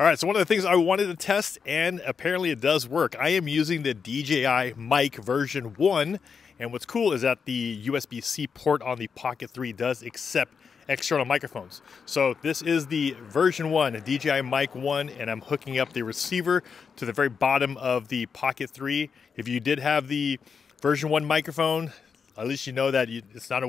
All right, so one of the things I wanted to test, and apparently it does work, I am using the DJI Mic version 1, and what's cool is that the USB-C port on the Pocket 3 does accept external microphones. So this is the version 1, DJI Mic 1, and I'm hooking up the receiver to the very bottom of the Pocket 3. If you did have the version 1 microphone, at least you know that it's not a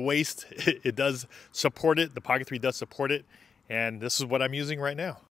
waste. It does support it. The Pocket 3 does support it. And this is what I'm using right now.